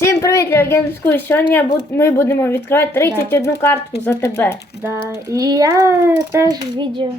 Всім привіт. Сьогодні я буд- ми будемо відкривати 31 картку за тебе. Да, і я теж відео.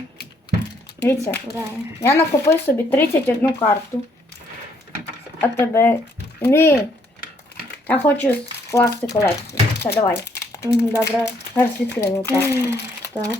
Дивіться, Да. я накопив собі 31 карту. А тебе. Ні. Я хочу скласти колекцію. Все, давай. Добре. Зараз відкриємо. Так. Так.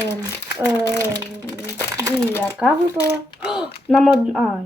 Ем, е, яка випала? Нам од... А,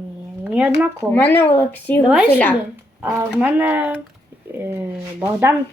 ні, ні У мене Олексій сюди. А в мене е, Богдан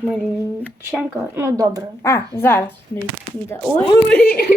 Хмельниченко. Ну, добре. А, зараз. Ой.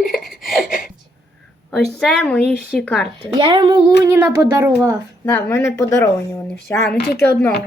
Ось це мої всі карти. Я йому Луніна подарував. Да, в мене подаровані вони всі. А, ну тільки одного.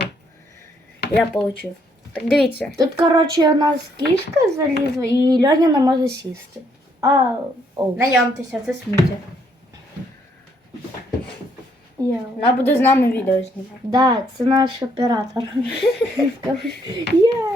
Я отримав. Так дивіться. Тут, коротше, у нас кішка залізла і Льоня не може сісти. А, о. Знайомтеся, це сміття. Я. Вона буде з нами відео знімати. Да, це наш оператор.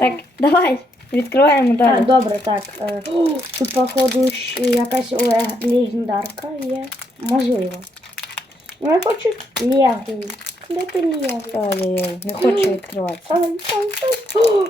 Так, давай, відкриваємо далі. Так, добре, так. е, Тут, походу, ще якась ле- легендарка є. Можливо. Ну, я хочу Легу. Де ти Легу? Ой-ой-ой, не хочу відкривати. Там, там, там. О,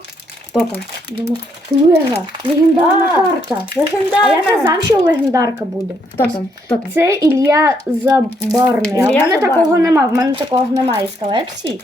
Там? Думаю, Лего, легендарна А, карта. Легендарна. А я казав, що легендарка буде. Хто там? Хто там? Це Ілля Забарний. а в Ілля мене Забарний. такого нема. В мене такого немає з колекції.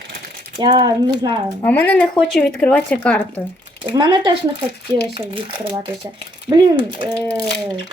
Я не знаю. А в мене не хоче відкриватися карта. В мене теж не хотілося відкриватися. Блін, е-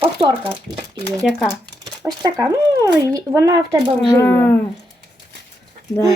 повторка є. Яка? Ось така. Ну, і вона в тебе вже є. Да.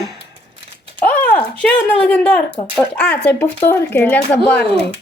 О, ще одна легендарка. О, а, це повторки для забарний.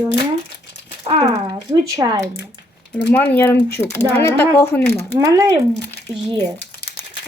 Льоня. А, звичайно. Роман Яремчук. У Да, мене Роман- такого нема. В мене є.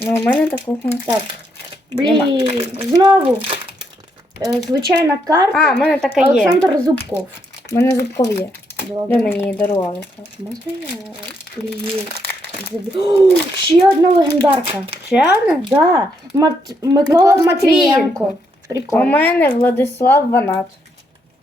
Ну, у мене такого. Так. Блін, знову. Е, звичайна карта. А, в мене така є. Олександр Зубков. У мене зубков є. Ви мені її дарували. Можна я її О, Ще одна легендарка. Ще одна? Да. Мат... Микола Микола Матвієнко. Матвієнко. У мене Владислав Ванат.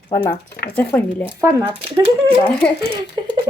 Ванат. Це фамілія. Фанат. Да.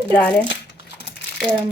Далі. Ем,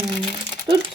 тут,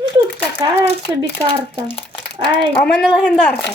ну, тут така собі карта. Ай. А в мене легендарка.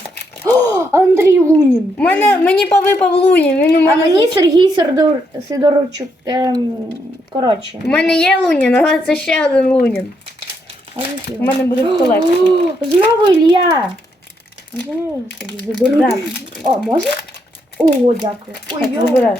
О, Андрій Лунін. У мене, мені повипав Лунін. Він у А мене, мені Сергій Сидор... Сидорчук. Ем, коротше. у мене є Лунін, але це ще один Лунін. У мене буде в колекції. Знову Ілля. Да. О, може? Ого, дякую. Так, вибирай.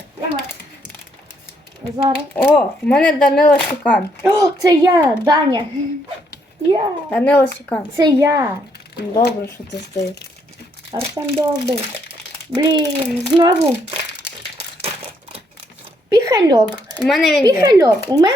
Зараз. О, у мене Данило Сікан. О, це я, Даня. Я. Данило Сікан. Це я. Добре, що ти стоїш. Артем Довбик. Блін, знову. Піхальок. У мене він є. Піхальок. У мене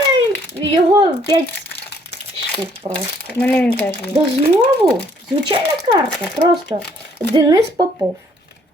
його 5 штук просто. У мене він теж є. Да знову звичайна карта. Просто Денис Попов.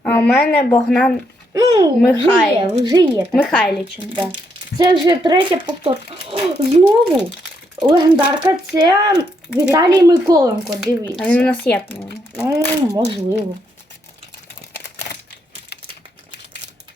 А у мене Богдан Ну, Михайло. вже є, вже є. так. Да. Це вже третя повторка. О, Знову легендарка це Віталій Миколенко. А він у Дивіться. нас є, по-моєму. Ну, можливо.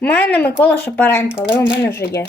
У мене Микола Шапаренко, але у мене вже є.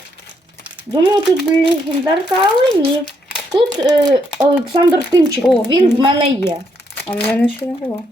Думаю, тут легендарка, але ні. Тут е, Олександр Тимчик. О, він в мене є. А в мене ще не було.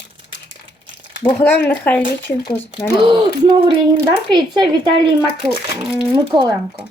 Богдан Михайліченко з мене. О, Знову легендарка, і це Віталій Мако... м, Миколенко.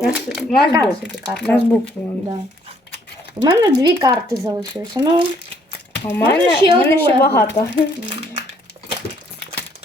У нас, нас Така був. собі У карта. нас був. по-моєму. Да. У мене дві карти залишилися. Ну, А у мене мене, ще у мене одну ще Лего. багато.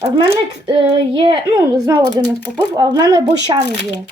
а в мене е, є, ну, знову Денис Попов, а в мене Бощан є.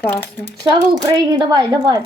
Класно. Слава Україні, давай, давай.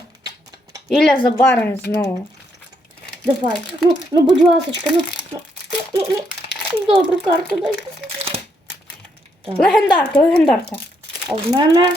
Ілля Забарин знову. Давай. Ну, ну будь ласочка, ну, ну, ну, ну, ну, добру карту дай. Так. Легендарка, легендарка. А в мене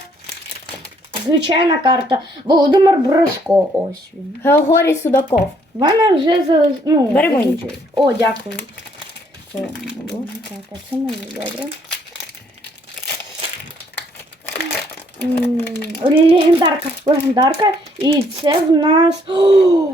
звичайна карта. Володимир Брашко. Ось він. Георгій Судаков. В мене вже за ну, такі- інший. О, дякую. Це було. Так, а це мені добре. Легендарка, легендарка. І це в нас О,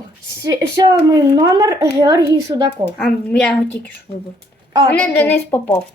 сьомий номер Георгій Судаков. А я його тільки що вибив. А, мене. Денис Попов.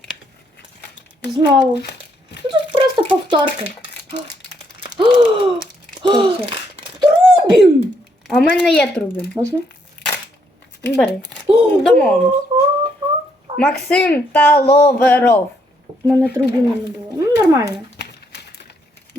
Знову. Ну тут просто повторки. Це? Трубін! А в мене є Трубін. Можна? Бери. Домовимось. Максим Таловеров. У мене трубіна не було. Ну, нормально.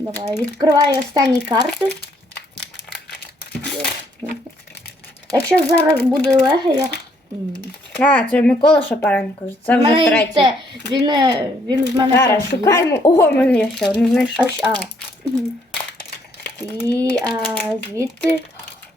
Давай, відкриваю останні карти. Якщо зараз буде лего, я. А, це Микола Шапаренко. Це В мене третій. це, Він, е, він з мене. Зараз є. шукаємо. О, мене є ще один знайшов. А, а. І а, звідти.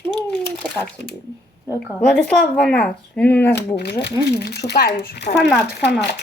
Ну, така собі. Яка? Владислав Ванат. Він у нас був вже. Угу. Шукаємо, шукаємо. Фанат, фанат.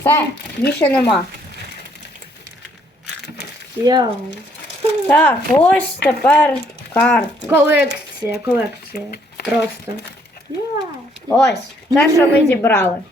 Все, більше нема. Йоу. Так, ось тепер карти. Колекція, колекція. Просто. Ось, те, що ми зібрали.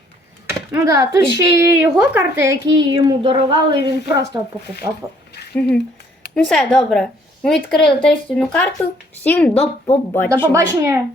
Ну да, тут ще й його карти, які йому дарували, він просто покупав. Мгм. Ну все, добре. Ми відкрили 31 карту. Всім до побачення. До побачення.